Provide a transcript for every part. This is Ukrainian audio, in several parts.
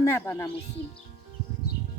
Неба нам усім!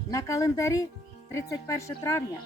На календарі 31 травня,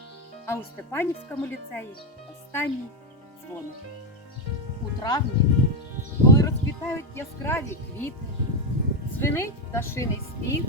а у Степанівському ліцеї останній дзвоник. у травні, коли розквітають яскраві квіти, дзвенить пташиний спів,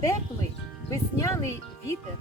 теплий весняний вітер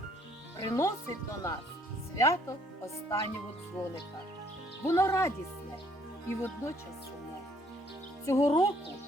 приносить до нас свято останнього дзвоника. Воно радісне і водночас сумне. Цього року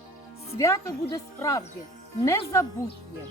свято буде справді незабутнім.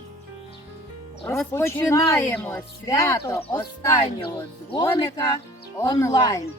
Розпочинаємо свято останнього дзвоника онлайн.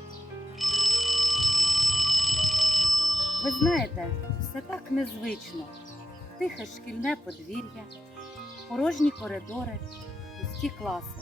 Ви знаєте, все так незвично. Тихе шкільне подвір'я, порожні коридори, пусті класи.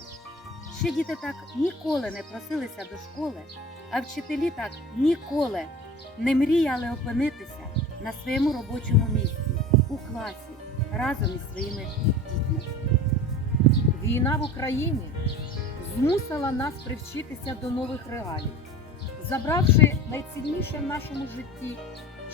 Ще діти так ніколи не просилися до школи, а вчителі так ніколи не мріяли опинитися на своєму робочому місці, у класі, разом із своїми дітьми. Війна в Україні змусила нас привчитися до нових реалій, забравши найцінніше в нашому житті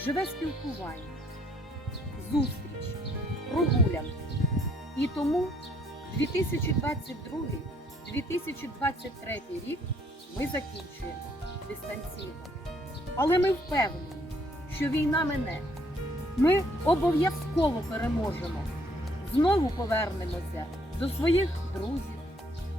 живе спілкування, зустріч, прогулянки. І тому 2022-2023 рік ми закінчуємо дистанційно. Але ми впевнені, що війна мине. Ми обов'язково переможемо. Знову повернемося до своїх друзів,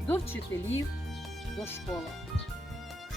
до вчителів, до школи.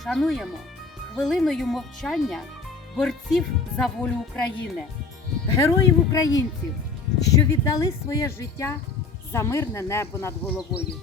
Шануємо хвилиною мовчання борців за волю України, героїв українців, що віддали своє життя за мирне небо над головою,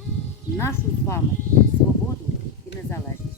нашу з вами свободу і незалежність.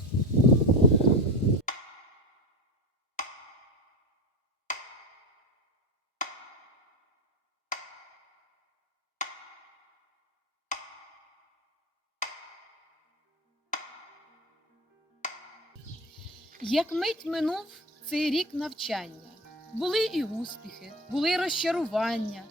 Як мить минув цей рік навчання, були і успіхи, були розчарування,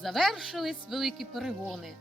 завершились великі перегони,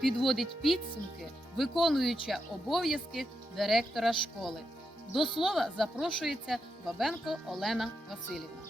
підводить підсумки, виконуюча обов'язки директора школи. До слова запрошується Бабенко Олена Васильівна.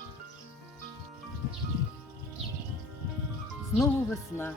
Знову весна,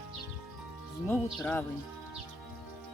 знову травень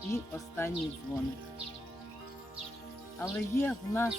і останній дзвоник. Але є в нас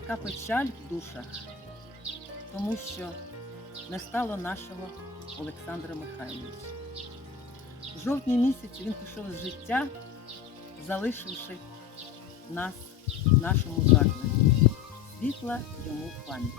така печаль в душах, тому що не стало нашого Олександра Михайловича. В жовтні місяці він пішов з життя, залишивши нас в нашому закладі. Світла йому пам'ять.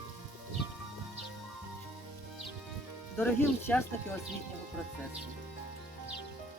Дорогі учасники освітнього процесу,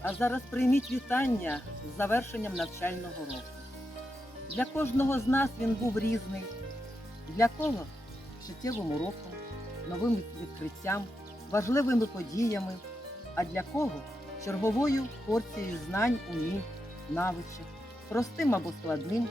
а зараз прийміть вітання з завершенням навчального року. Для кожного з нас він був різний. Для кого життєвим уроком, новим відкриттям, важливими подіями, а для кого черговою порцією знань, умінь, навичок, простим або складним.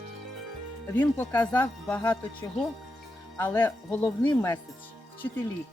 Він показав багато чого, але головний меседж вчителі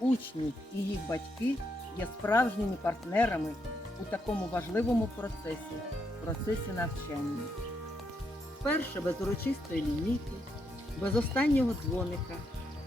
учні і їх батьки є справжніми партнерами у такому важливому процесі процесі навчання. Вперше без урочистої лінійки, без останнього дзвоника,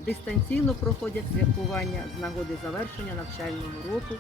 дистанційно проходять святкування з нагоди завершення навчального року,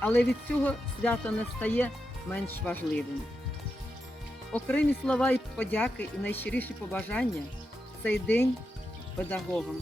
але від цього свято не стає менш важливим. Окремі слова і подяки і найщиріші побажання цей день педагогам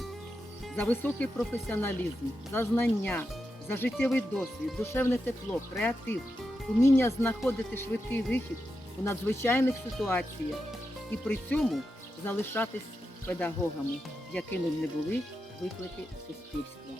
за високий професіоналізм, за знання, за життєвий досвід, душевне тепло, креатив, уміння знаходити швидкий вихід у надзвичайних ситуаціях і при цьому залишатись педагогами, якими не були виклики суспільства.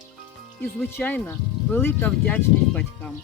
І, звичайно, велика вдячність батькам.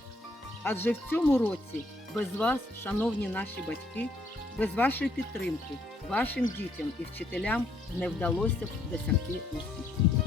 Адже в цьому році без вас, шановні наші батьки, без вашої підтримки, вашим дітям і вчителям не вдалося б досягти успіху.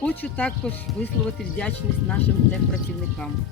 Хочу також висловити вдячність нашим техпрацівникам.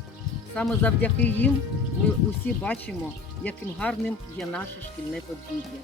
Саме завдяки їм ми усі бачимо, яким гарним є наше шкільне подвір'я.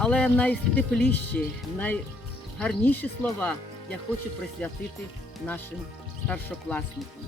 Але найтепліші, найгарніші слова я хочу присвятити нашим старшокласникам.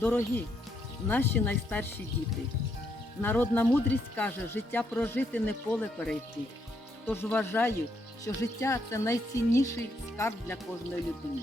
Дорогі наші найстарші діти, народна мудрість каже, життя прожити не поле перейти. Тож вважаю, що життя це найцінніший скарб для кожної людини.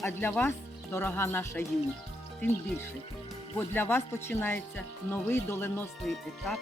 А для вас дорога наша юність, тим більше, бо для вас починається новий доленосний етап,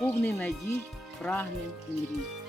повний надій, прагнень і мрій.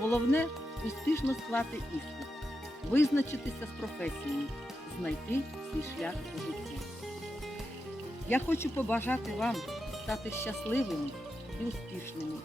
Головне успішно склати іспит, визначитися з професією, знайти свій шлях у житті. Я хочу побажати вам стати щасливими і успішними,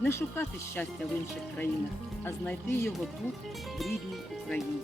не шукати щастя в інших країнах, а знайти його тут, в рідній Україні.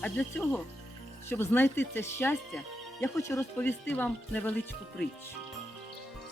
А для цього, щоб знайти це щастя, я хочу розповісти вам невеличку притчу.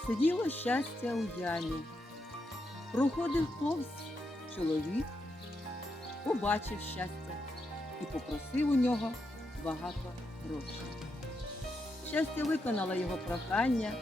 Сиділо щастя у ямі, проходив повз чоловік, побачив щастя і попросив у нього багато грошей. Щастя виконало його прохання,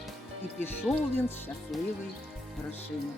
і пішов він щасливий грошима.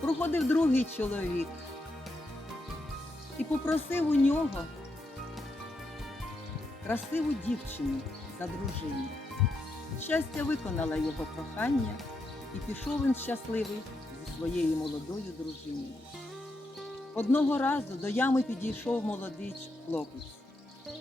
Проходив другий чоловік і попросив у нього красиву дівчину за дружину. Щастя виконало його прохання, і пішов він щасливий зі своєю молодою дружиною. Одного разу до ями підійшов молодий хлопець.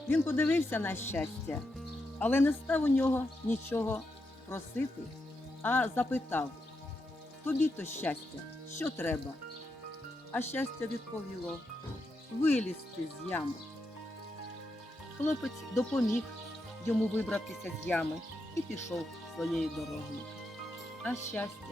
Він подивився на щастя, але не став у нього нічого просити, а запитав, тобі то щастя, що треба? А щастя відповіло вилізти з ями. Хлопець допоміг йому вибратися з ями і пішов своєю дорогою. А щастя,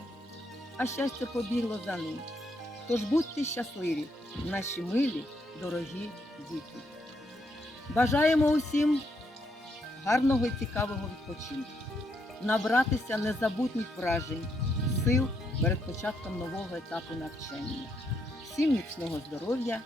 а щастя побігло за ним. Тож будьте щасливі, наші милі, дорогі діти. Бажаємо усім гарного і цікавого відпочинку, набратися незабутніх вражень, сил перед початком нового етапу навчання. Всім міцного здоров'я,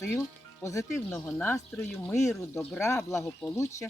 сил, позитивного настрою, миру, добра, благополуччя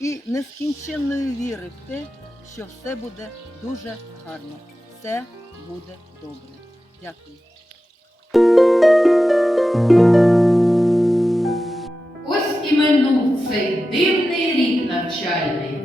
і нескінченної віри в те, що все буде дуже гарно, все буде добре. Дякую. Ось і минув цей дивний рік навчальний.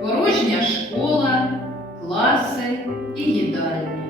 Порожня школа, класи і їдальні.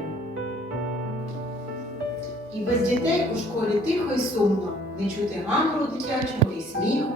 І без дітей у школі тихо й сумно, не чути гамору дитячого і сміху.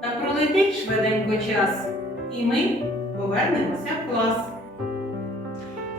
Та пролетить швиденько час, і ми повернемося в клас.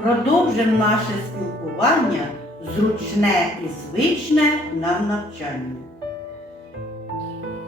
Продовжимо наше спілкування зручне і звичне нам навчання.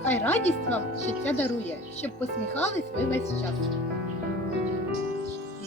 Хай радість вам життя дарує, щоб посміхались ви весь час.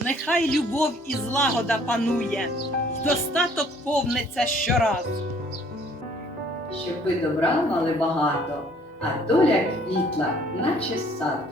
Нехай любов і злагода панує, достаток повниться щораз. щоб ви добра мали багато, а доля квітла, наче сад.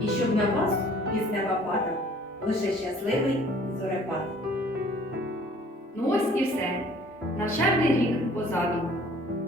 І щоб на вас із неба падав лише щасливий зорепад. Ну ось і все. Навчальний рік позаду.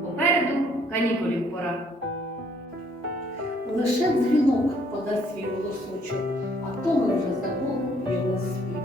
Попереду канікулів пора. Лише дзвінок подасть свій голосочок, а то ми вже забули його спів.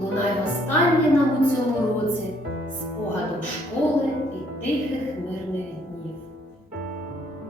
Лунає останнє нам у цьому році спогадом школи і тихих мирних днів.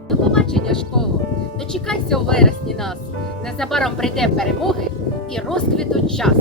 До побачення, школу! Дочекайся у вересні нас. Незабаром прийде перемоги і розквіту час.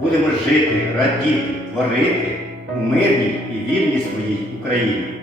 Будемо жити, радіти, творити у мирній і вільній своїй Україні.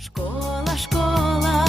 Школа, школа,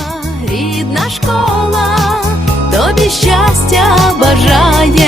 рідна школа, тобі щастя бажає.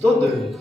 109.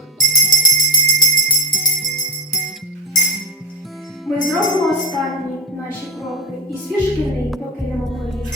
Ми зробимо останні наші кроки і свій не покинемо полі.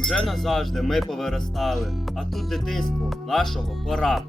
Вже назавжди ми повиростали, а тут дитинство нашого пора.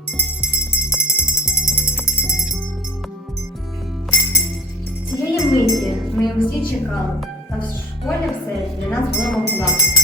Цієї миті ми всі чекали, та в школі все для нас було могла.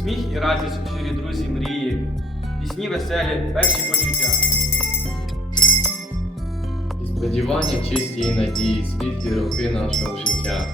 Сміх і радість, щирі друзі, мрії, пісні веселі, перші почуття. І сподівання чисті і надії, світлі роки нашого життя.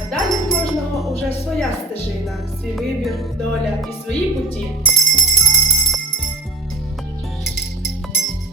А далі в кожного уже своя стежина, свій вибір, доля і свої путі.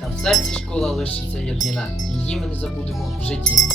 Та в серці школа лишиться єдина, її ми не забудемо в житті.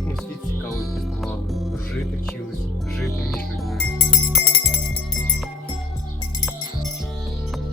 Ми світ цікавий пізнавали, жити вчились, жити між людьми.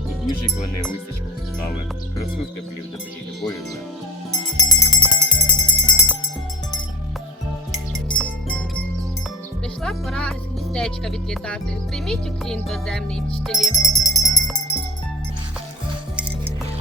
Тут ніжі клани листячку стали, красу в теплі в добрі любові ми. Прийшла пора з гніздечка відлітати. Прийміть уклін доземний вчителі.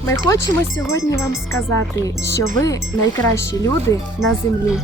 Ми хочемо сьогодні вам сказати, що ви найкращі люди на землі.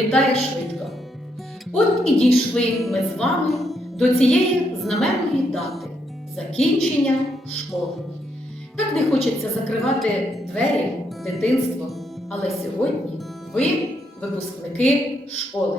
Пролітає швидко. От і дійшли ми з вами до цієї знаменної дати закінчення школи. Так не хочеться закривати двері в дитинство, але сьогодні ви випускники школи.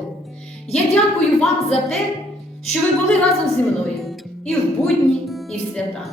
Я дякую вам за те, що ви були разом зі мною і в будні, і в свята.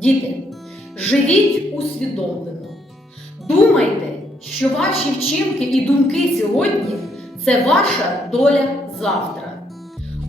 Діти, живіть усвідомлено. Думайте, що ваші вчинки і думки сьогодні це ваша доля завтра.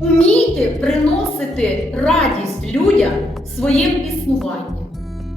Умійте приносити радість людям своїм існуванням.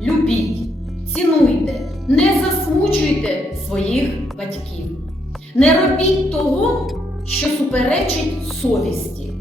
Любіть, цінуйте, не засмучуйте своїх батьків. Не робіть того, що суперечить совісті.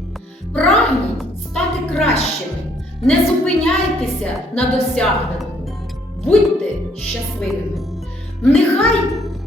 Прагніть стати кращими, не зупиняйтеся на досягненому. Будьте щасливими. Нехай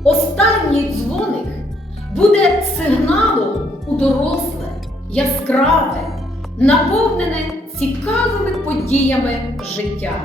останній дзвоник буде сигналом у доросле, яскраве, наповнене цікавими подіями життя,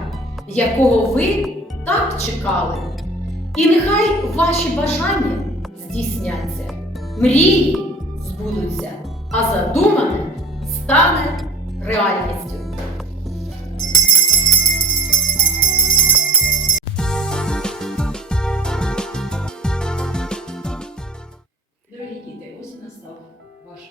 якого ви так чекали. І нехай ваші бажання здійсняться, мрії збудуться, а задумане стане реальністю.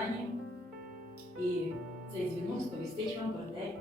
Пролунає і цей дзвінок сповістить вам про те,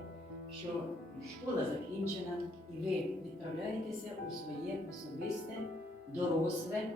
що школа закінчена, і ви відправляєтеся у своє особисте, доросле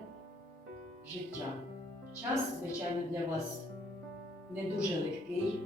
життя. Час, звичайно, для вас не дуже легкий,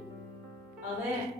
але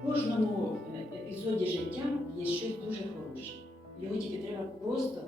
в кожному епізоді життя є щось дуже хороше. Його тільки треба просто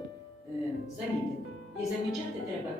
е, замітити. І замічати треба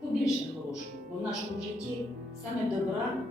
побільше хорошого, бо в нашому житті саме добра,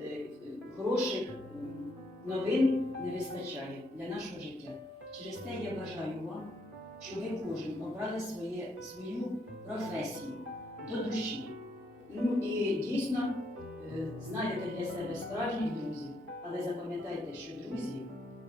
е, хороших новин не вистачає для нашого життя. Через те я бажаю вам, щоб ви кожен обрали своє, свою професію до душі. Ну і дійсно е, знайдете для себе справжніх друзів. Але запам'ятайте, що друзі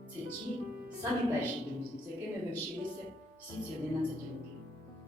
це ті самі перші друзі, з якими ви вчилися всі ці 11 років.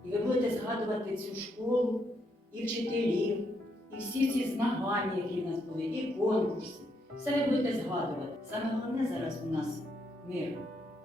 І ви будете згадувати цю школу, і вчителів, і всі ці змагання, які в нас були, і конкурси. Все ви будете згадувати. Саме головне зараз у нас мир.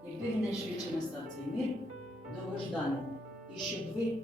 Якби він найшвидше настав цей мир, довгожданий, і щоб ви е,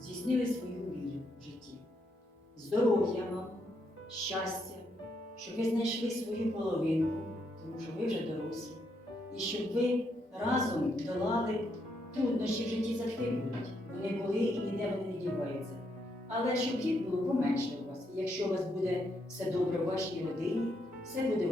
здійснили свою мрію в житті. Здоров'я вам, щастя, щоб ви знайшли свою половинку, тому що ви вже дорослі, і щоб ви разом долали Труднощі в житті завжди будуть. Вони були і ніде вони не діваються. Але щоб їх було поменше у вас. І якщо у вас буде все добре в вашій родині, все буде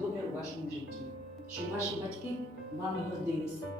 добре у вашому житті. Щоб ваші батьки вами гордилися е,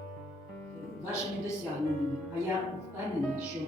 вашими досягненнями. А я впевнена, що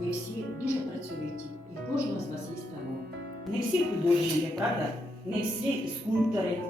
ви всі дуже працьовиті, і в кожного з вас є талант. Не всі художники, правда? Не всі скульптори,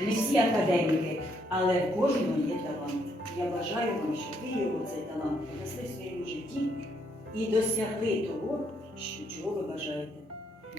не всі академіки, але в кожного є талант. Я бажаю вам, щоб ви його цей талант принесли в своєму житті і досягли того, що чого ви бажаєте.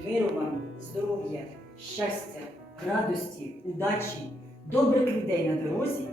Миру вам, здоров'я, щастя, радості, удачі, добрих людей на дорозі,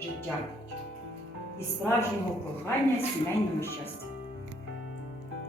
життя і справжнього кохання сімейного щастя.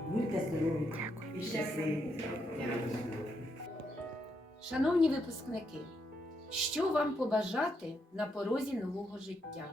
Будьте здорові і щасливі. Шановні випускники, що вам побажати на порозі нового життя?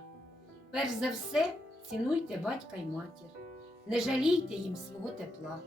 Перш за все, цінуйте батька й матір, не жалійте їм свого тепла,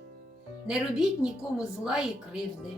не робіть нікому зла і кривди,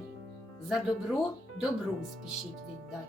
за добро добром спішіть віддать,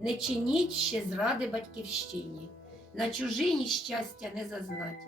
не чиніть ще зради батьківщині, на чужині щастя не зазнать,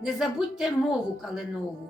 не забудьте мову калинову,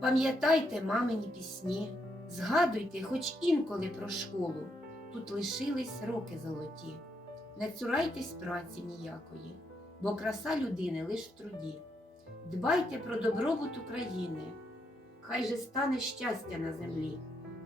пам'ятайте мамині пісні. Згадуйте хоч інколи про школу, тут лишились роки золоті. Не цурайтесь праці ніякої, бо краса людини лиш в труді. Дбайте про добробут України, хай же стане щастя на землі,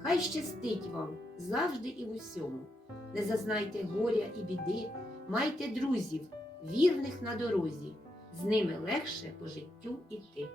хай щастить вам завжди і в усьому. Не зазнайте горя і біди, майте друзів, вірних на дорозі, з ними легше по життю іти.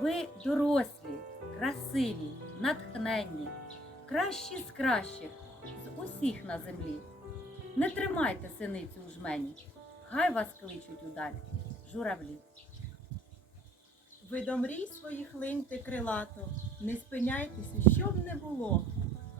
Ви дорослі, красиві, натхненні, кращі з кращих, з усіх на землі. Не тримайте синицю у жмені, хай вас кличуть удаль журавлі. Ви до мрій своїх линьте крилато, не спиняйтеся, що б не було.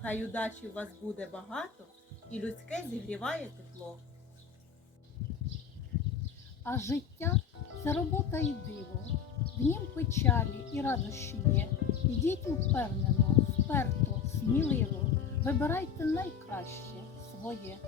Хай удачі у вас буде багато, і людське зігріває тепло. А життя це робота і диво. В нім печалі і радощі є. Ідіть упевнено, вперто, сміливо, вибирайте найкраще своє.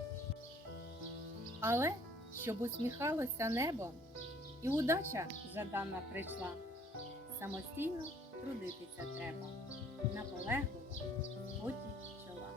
Але щоб усміхалося небо, і удача жадана прийшла. Самостійно трудитися треба, наполегливо в поті чола.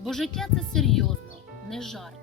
Бо життя це серйозно, не жарти.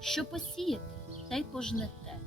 Що посієте, те й пожнете.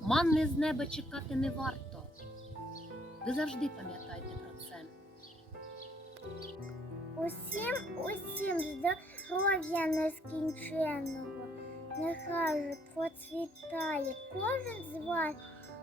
Манни з неба чекати не варто. Ви завжди пам'ятайте про це. Усім, усім здоров'я нескінченного. Нехай процвітає кожен з вас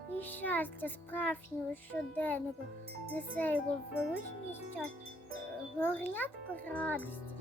і щастя справжнього щоденного. Несе його величність час, горнятко радості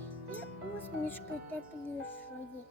і усмішки теплішої.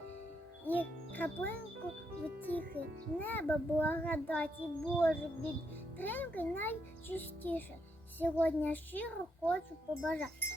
І краплинку втіхи, неба благодаті Боже підтримки найчастіше. Сьогодні щиро хочу побажати